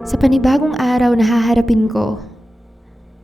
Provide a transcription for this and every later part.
Sa panibagong araw na haharapin ko,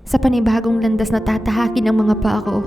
sa panibagong landas na tatahakin ang mga paa ko,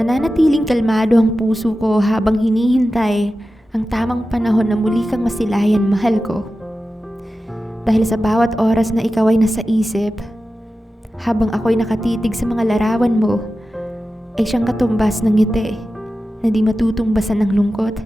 mananatiling kalmado ang puso ko habang hinihintay ang tamang panahon na muli kang masilayan mahal ko. Dahil sa bawat oras na ikaw ay nasa isip, habang ako'y nakatitig sa mga larawan mo, ay siyang katumbas ng ngiti na di matutumbasan ng lungkot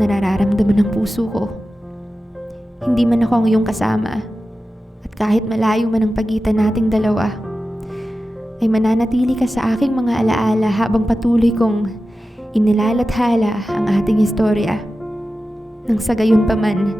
na nararamdaman ng puso ko. Hindi man ako ang iyong kasama at kahit malayo man ang pagitan nating dalawa, ay mananatili ka sa aking mga alaala habang patuloy kong inilalathala ang ating istorya. Nang sa gayon pa man,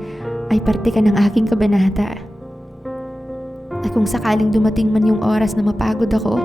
ay parte ka ng aking kabanata. At kung sakaling dumating man yung oras na mapagod ako,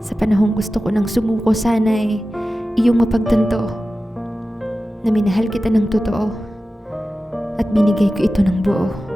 sa panahong gusto ko nang sumuko sana ay iyong mapagtanto na minahal kita ng totoo at binigay ko ito ng buo.